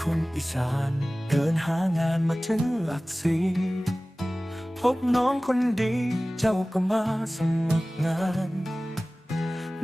คนอีสาน เดินหางานมาถึงหลักสีพบน้องคนดี เจ้าก็มาสมัครงาน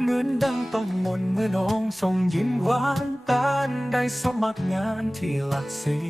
เงินดังต้องมนเมื่อน้องส่งยิ้มหวานตาได้สมัครงานที่หลักสี่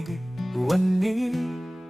วันนี้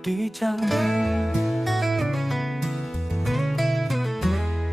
ดีจัง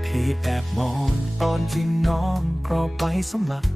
พี่แอบมองตอนที่น้องกรอไปสมัคร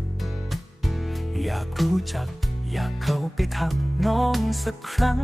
อยากรู้จัก อยากเข้าไปทักน้องสักครั้ง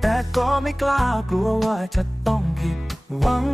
แต่ก็ไม่กล้ากลัวว่าจะต้องผิดหวัง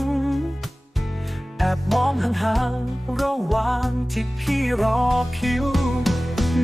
แอบมองห่างๆระหว่างที่พี่รอคิว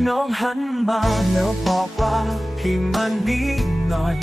น้องหันมาแล้วบอกว่าพี่มันนี้หน่อย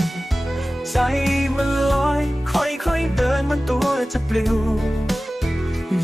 ใจมันลอย ค่อยๆเดินมันตัวจะปลิว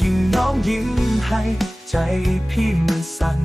ยิ่งน้องยิ้มให้ใจพี่มันสั่น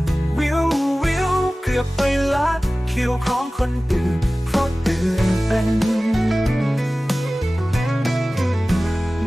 กือบไปลัดคิวของคนอื่นเพราะตื่นเต้น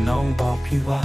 น้องบอกพี่ว่า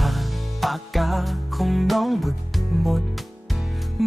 ปากกาของน้องหมึกหมด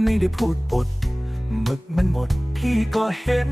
ไม่ได้พูดปดหมึกมันหมดพี่ก็เห็น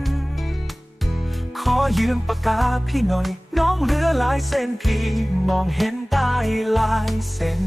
ขอยืมปากกาพี่หน่อย น้องเหลือหลายเส้นพี่มองเห็นได้ลายเส้น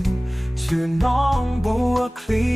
ชื่อน้องบัวคลี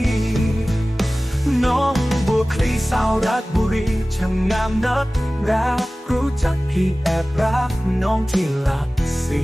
น้อง คลีสาวรักบุรีช่างงามนักรักรู้จักพี่แอบรักน้องที่หลักสี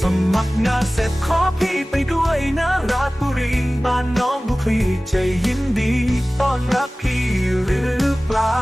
สมัครงานเสร็จขอพี่ไปด้วยนะราชบุรีบ้านน้องบุคลีใจยินดีต้อนรับพี่หรือเปล่า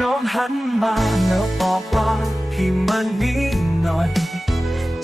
น้องหันมาแล้วบอกว่าพี่มันนี้หน่อย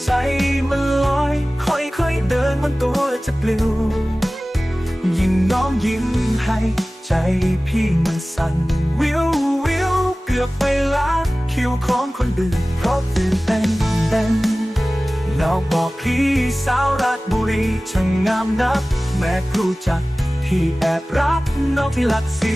ใจมันลอยค่อยๆเดินมันตัวจะปลิวยิ่งน้องยิ้ม ให้ใจพี่มันสั่นวิววิวเกือบไปลัดคิวของคนอื่นเพราะตื่นเต้นเต้นน้องบอกพี่สาวราชบุรีช่างงามนัก แม้รู้จักที่แอบรักน้องที่หลักสี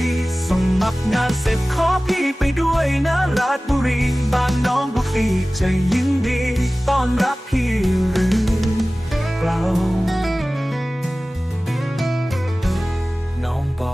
ส่งมับงานเสร็จขอพี่ไปด้วยนะราชบุรีบ้านน้องบุคลีจะยินดี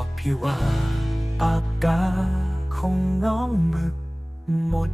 บอกพี่ว่า ปากกาของน้องมึกหมด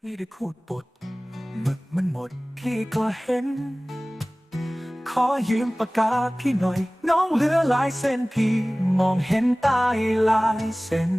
ไม่ได้พูดปดหมึกมันหมดพี่ก็เห็น ขอยืมปากกาพี่หน่อย น้องเหลือหลายเส้นพี่ มองเห็นใต้ลายเส้น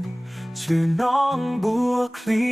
ชื่อน้องบัวคลี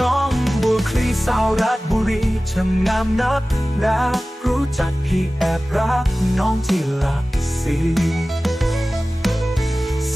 น้องบัวคลีสาวรัฐบุรี ช่างงามนักและรู้จักพี่แอบรักน้องที่หลักสี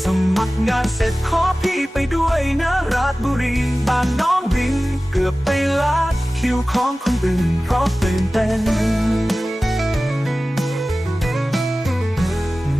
สมัครงานเสร็จขอพี่ไปด้วยนะราชบุรีบ้านน้องริงเกือบไปลัดคิวของคนอื่นเพราะตื่นเต้น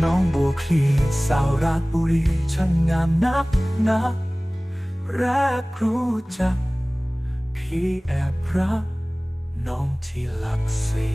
น้องบัวคลีสาวราชบุรีช่างงามนักนะแรกรู้จักพี่แอบรัก น้องที่หลักสี